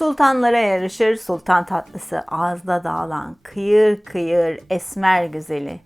Sultanlara yarışır sultan tatlısı ağızda dağılan kıyır kıyır esmer güzeli.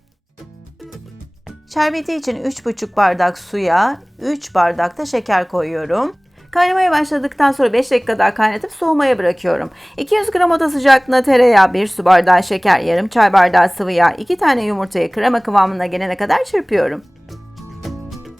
Şerbeti için 3,5 bardak suya 3 bardak da şeker koyuyorum. Kaynamaya başladıktan sonra 5 dakika daha kaynatıp soğumaya bırakıyorum. 200 gram oda sıcaklığına tereyağı, 1 su bardağı şeker, yarım çay bardağı sıvı yağ, 2 tane yumurtayı krema kıvamına gelene kadar çırpıyorum.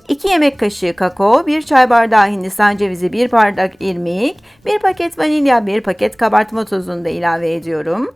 2 yemek kaşığı kakao, 1 çay bardağı hindistan cevizi, 1 bardak irmik, 1 paket vanilya, 1 paket kabartma tozunu da ilave ediyorum.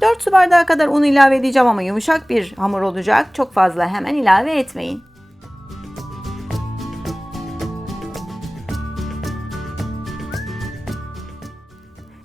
4 su bardağı kadar un ilave edeceğim ama yumuşak bir hamur olacak. Çok fazla hemen ilave etmeyin.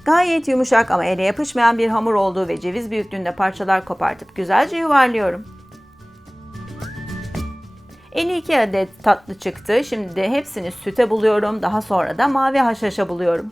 Gayet yumuşak ama ele yapışmayan bir hamur olduğu ve ceviz büyüklüğünde parçalar kopartıp güzelce yuvarlıyorum. 52 adet tatlı çıktı. Şimdi hepsini süte buluyorum. Daha sonra da mavi haşhaşa buluyorum.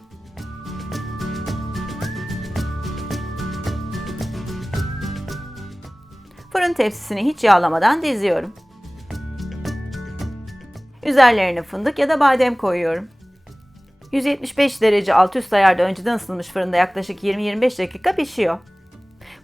Fırın tepsisini hiç yağlamadan diziyorum. Üzerlerine fındık ya da badem koyuyorum. 175 derece alt üst ayarda önceden ısıtılmış fırında yaklaşık 20-25 dakika pişiyor.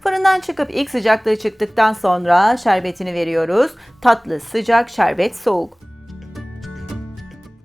Fırından çıkıp ilk sıcaklığı çıktıktan sonra şerbetini veriyoruz. Tatlı, sıcak, şerbet soğuk.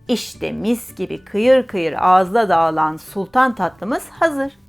İşte mis gibi kıyır kıyır ağızda dağılan sultan tatlımız hazır.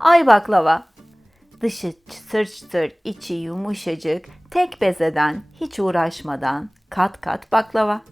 Ay baklava. Dışı çıtır çıtır, içi yumuşacık, tek bezeden, hiç uğraşmadan kat kat baklava.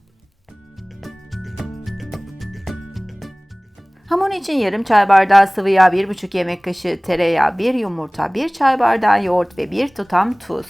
Hamur için yarım çay bardağı sıvı yağ, 1,5 yemek kaşığı tereyağı, 1 yumurta, 1 çay bardağı yoğurt ve 1 tutam tuz.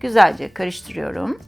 Güzelce karıştırıyorum.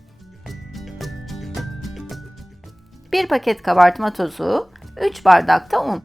1 paket kabartma tozu, 3 bardak da un.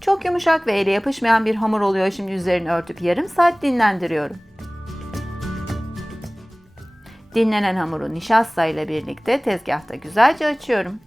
Çok yumuşak ve ele yapışmayan bir hamur oluyor. Şimdi üzerini örtüp yarım saat dinlendiriyorum. Dinlenen hamuru nişasta ile birlikte tezgahta güzelce açıyorum.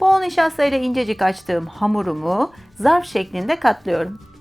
Bol nişasta ile incecik açtığım hamurumu zarf şeklinde katlıyorum.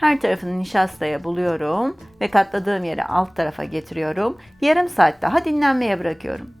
Her tarafını nişastaya buluyorum ve katladığım yere alt tarafa getiriyorum. Yarım saat daha dinlenmeye bırakıyorum.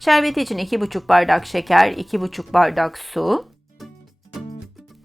Şerbeti için 2,5 bardak şeker, 2,5 bardak su,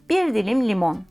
1 dilim limon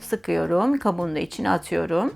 sıkıyorum. Kabuğunu da içine atıyorum.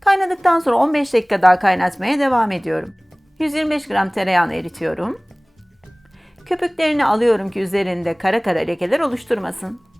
Kaynadıktan sonra 15 dakika daha kaynatmaya devam ediyorum. 125 gram tereyağını eritiyorum. Köpüklerini alıyorum ki üzerinde kara kara lekeler oluşturmasın.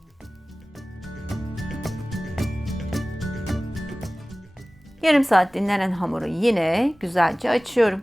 Yarım saat dinlenen hamuru yine güzelce açıyorum.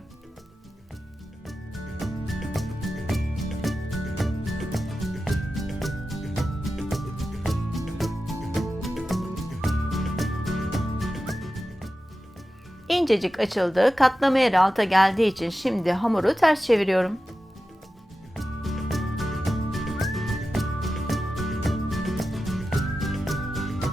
İncecik açıldı. Katlama yeri alta geldiği için şimdi hamuru ters çeviriyorum.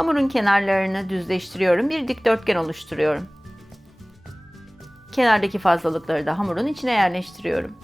Hamurun kenarlarını düzleştiriyorum. Bir dikdörtgen oluşturuyorum. Kenardaki fazlalıkları da hamurun içine yerleştiriyorum.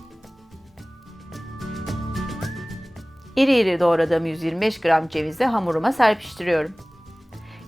İri iri doğradığım 125 gram cevizi hamuruma serpiştiriyorum.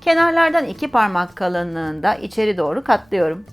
Kenarlardan iki parmak kalınlığında içeri doğru katlıyorum.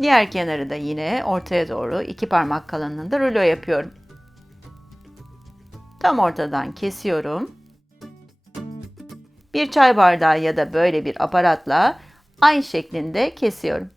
Diğer kenarı da yine ortaya doğru iki parmak kalınlığında rulo yapıyorum. Tam ortadan kesiyorum. Bir çay bardağı ya da böyle bir aparatla ay şeklinde kesiyorum.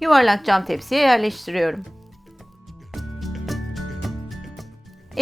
Yuvarlak cam tepsiye yerleştiriyorum.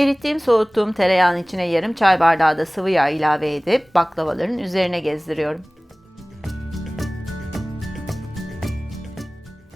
Erittiğim soğuttuğum tereyağının içine yarım çay bardağı da sıvı yağ ilave edip baklavaların üzerine gezdiriyorum.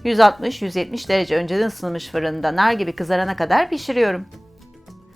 160-170 derece önceden ısınmış fırında nar gibi kızarana kadar pişiriyorum.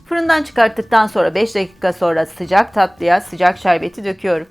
Fırından çıkarttıktan sonra 5 dakika sonra sıcak tatlıya sıcak şerbeti döküyorum.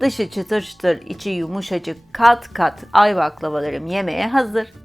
Dışı çıtır çıtır, içi yumuşacık, kat kat ay baklavalarım yemeğe hazır.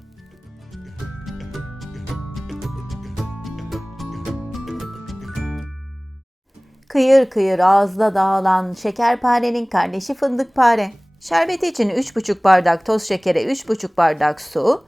Kıyır kıyır ağızda dağılan şekerparenin kardeşi fındıkpare. Şerbeti için 3,5 bardak toz şekere 3,5 bardak su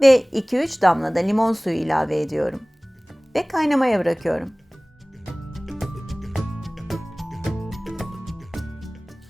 ve 2-3 damla da limon suyu ilave ediyorum. Ve kaynamaya bırakıyorum.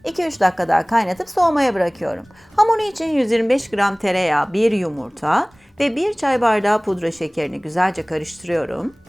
2-3 dakika daha kaynatıp soğumaya bırakıyorum. Hamuru için 125 gram tereyağı, 1 yumurta ve 1 çay bardağı pudra şekerini güzelce karıştırıyorum.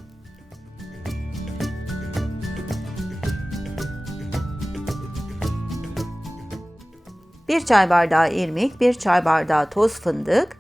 Bir çay bardağı irmik, bir çay bardağı toz fındık,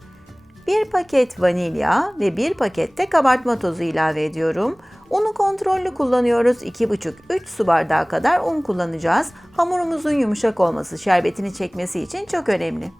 bir paket vanilya ve bir paket de kabartma tozu ilave ediyorum. Unu kontrollü kullanıyoruz. 2,5-3 su bardağı kadar un kullanacağız. Hamurumuzun yumuşak olması, şerbetini çekmesi için çok önemli.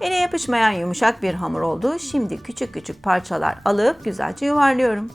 Ele yapışmayan yumuşak bir hamur oldu. Şimdi küçük küçük parçalar alıp güzelce yuvarlıyorum.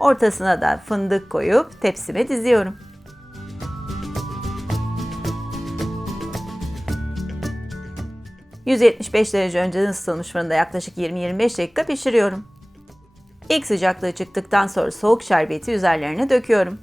Ortasına da fındık koyup tepsime diziyorum. ...175 derece önceden ısıtılmış fırında yaklaşık 20-25 dakika pişiriyorum. İlk sıcaklığı çıktıktan sonra soğuk şerbeti üzerlerine döküyorum.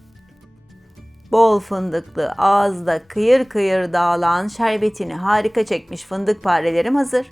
Bol fındıklı, ağızda kıyır kıyır dağılan şerbetini harika çekmiş fındık parelerim hazır.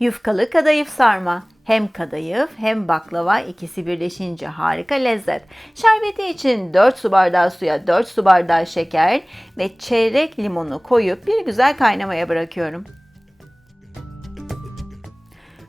Yufkalı kadayıf sarma. Hem kadayıf hem baklava ikisi birleşince harika lezzet. Şerbeti için 4 su bardağı suya 4 su bardağı şeker ve çeyrek limonu koyup bir güzel kaynamaya bırakıyorum.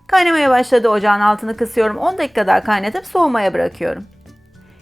Kaynamaya başladı ocağın altını kısıyorum. 10 dakika daha kaynatıp soğumaya bırakıyorum.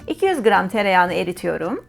200 gram tereyağını eritiyorum.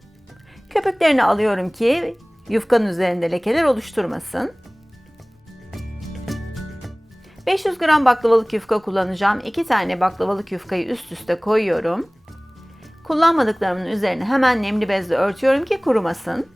Köpüklerini alıyorum ki yufkanın üzerinde lekeler oluşturmasın. 500 gram baklavalık yufka kullanacağım. 2 tane baklavalık yufkayı üst üste koyuyorum. Kullanmadıklarımın üzerine hemen nemli bezle örtüyorum ki kurumasın.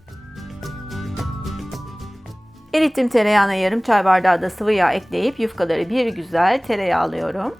Erittim tereyağına yarım çay bardağı da sıvı yağ ekleyip yufkaları bir güzel tereyağlıyorum.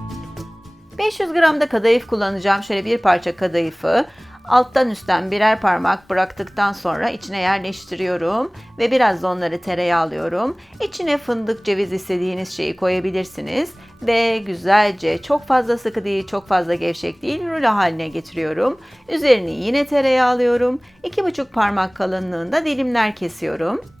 500 gram da kadayıf kullanacağım. Şöyle bir parça kadayıfı alttan üstten birer parmak bıraktıktan sonra içine yerleştiriyorum ve biraz da onları tereyağlıyorum. İçine fındık, ceviz istediğiniz şeyi koyabilirsiniz ve güzelce çok fazla sıkı değil, çok fazla gevşek değil rulo haline getiriyorum. Üzerini yine tereyağlıyorum. 2,5 parmak kalınlığında dilimler kesiyorum.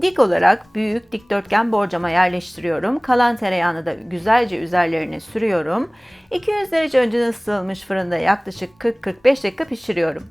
Dik olarak büyük dikdörtgen borcama yerleştiriyorum. Kalan tereyağını da güzelce üzerlerine sürüyorum. 200 derece önceden ısıtılmış fırında yaklaşık 40-45 dakika pişiriyorum.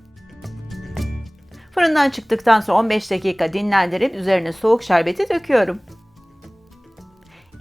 Fırından çıktıktan sonra 15 dakika dinlendirip üzerine soğuk şerbeti döküyorum.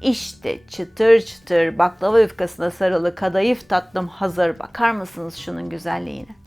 İşte çıtır çıtır baklava yufkasına sarılı kadayıf tatlım hazır. Bakar mısınız şunun güzelliğine?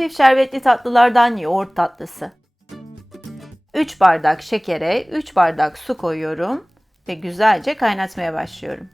Hafif şerbetli tatlılardan yoğurt tatlısı. 3 bardak şekere 3 bardak su koyuyorum ve güzelce kaynatmaya başlıyorum.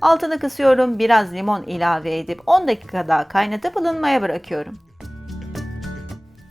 Altını kısıyorum, biraz limon ilave edip 10 dakika daha kaynatıp ılınmaya bırakıyorum.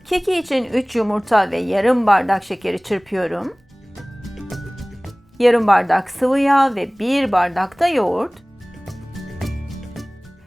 Keki için 3 yumurta ve yarım bardak şekeri çırpıyorum. Yarım bardak sıvı yağ ve 1 bardak da yoğurt.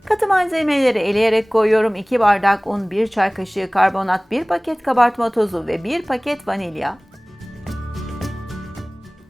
Katı malzemeleri eleyerek koyuyorum. 2 bardak un, 1 çay kaşığı karbonat, 1 paket kabartma tozu ve 1 paket vanilya.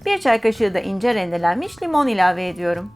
1 çay kaşığı da ince rendelenmiş limon ilave ediyorum.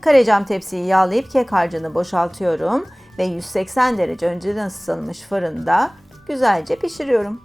Karecam tepsiyi yağlayıp kek harcını boşaltıyorum ve 180 derece önceden ısıtılmış fırında güzelce pişiriyorum.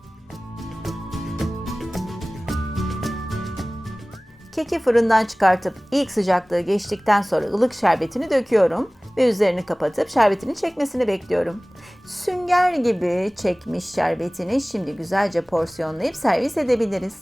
Keki fırından çıkartıp ilk sıcaklığı geçtikten sonra ılık şerbetini döküyorum ve üzerini kapatıp şerbetini çekmesini bekliyorum. Sünger gibi çekmiş şerbetini şimdi güzelce porsiyonlayıp servis edebiliriz.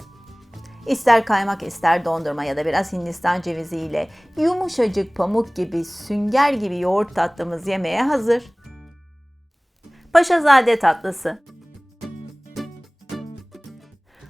İster kaymak ister dondurma ya da biraz Hindistan cevizi ile yumuşacık pamuk gibi sünger gibi yoğurt tatlımız yemeğe hazır. Paşazade tatlısı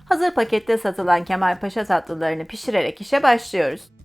Hazır pakette satılan Kemal Paşa tatlılarını pişirerek işe başlıyoruz.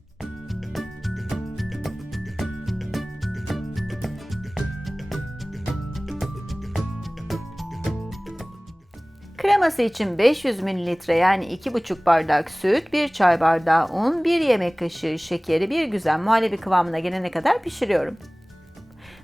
Kreması için 500 ml yani 2,5 bardak süt, 1 çay bardağı un, 1 yemek kaşığı şekeri bir güzel muhallebi kıvamına gelene kadar pişiriyorum.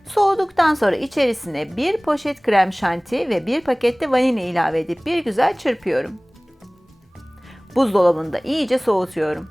Soğuduktan sonra içerisine 1 poşet krem şanti ve 1 paket de vanilya ilave edip bir güzel çırpıyorum. Buzdolabında iyice soğutuyorum.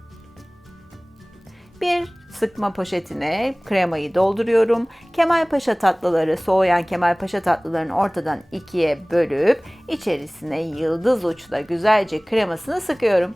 Bir sıkma poşetine kremayı dolduruyorum. Kemalpaşa tatlıları, soğuyan Kemalpaşa tatlılarını ortadan ikiye bölüp içerisine yıldız uçla güzelce kremasını sıkıyorum.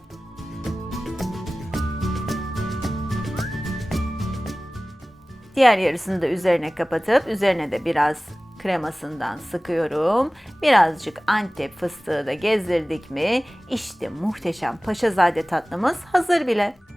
Diğer yarısını da üzerine kapatıp üzerine de biraz kremasından sıkıyorum. Birazcık Antep fıstığı da gezdirdik mi işte muhteşem paşazade tatlımız hazır bile.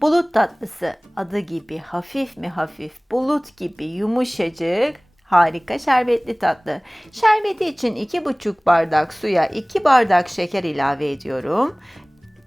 Bulut tatlısı adı gibi hafif mi hafif, bulut gibi yumuşacık, harika şerbetli tatlı. Şerbeti için 2,5 bardak suya 2 bardak şeker ilave ediyorum.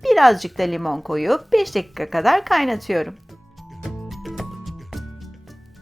Birazcık da limon koyup 5 dakika kadar kaynatıyorum.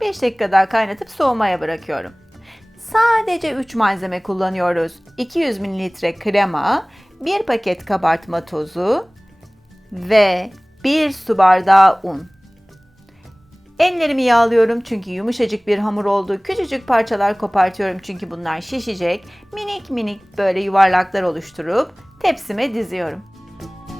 5 dakika daha kaynatıp soğumaya bırakıyorum. Sadece 3 malzeme kullanıyoruz. 200 ml krema, 1 paket kabartma tozu ve 1 su bardağı un. Ellerimi yağlıyorum çünkü yumuşacık bir hamur oldu. Küçücük parçalar kopartıyorum çünkü bunlar şişecek. Minik minik böyle yuvarlaklar oluşturup tepsime diziyorum.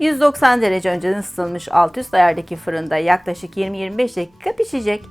...190 derece önceden ısıtılmış alt üst ayardaki fırında yaklaşık 20-25 dakika pişecek.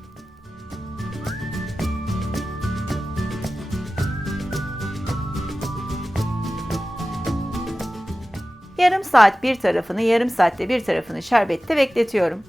Yarım saat bir tarafını, yarım saatte bir tarafını şerbette bekletiyorum.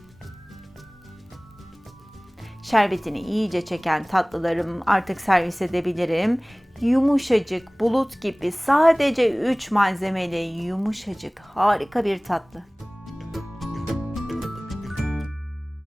Şerbetini iyice çeken tatlılarım artık servis edebilirim. Yumuşacık, bulut gibi sadece 3 malzemeli yumuşacık harika bir tatlı.